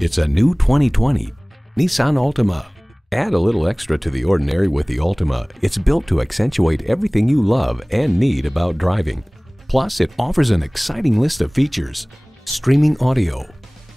It's a new 2020 Nissan Altima. Add a little extra to the ordinary with the Altima. It's built to accentuate everything you love and need about driving. Plus, it offers an exciting list of features. Streaming audio,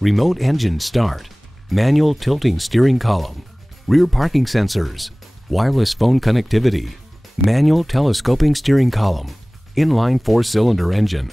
remote engine start, manual tilting steering column, rear parking sensors, wireless phone connectivity, manual telescoping steering column, inline four-cylinder engine,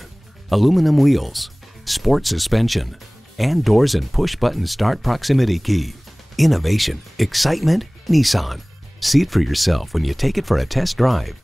aluminum wheels, sport suspension, and doors and push-button start proximity key. Innovation, excitement, Nissan. See it for yourself when you take it for a test drive.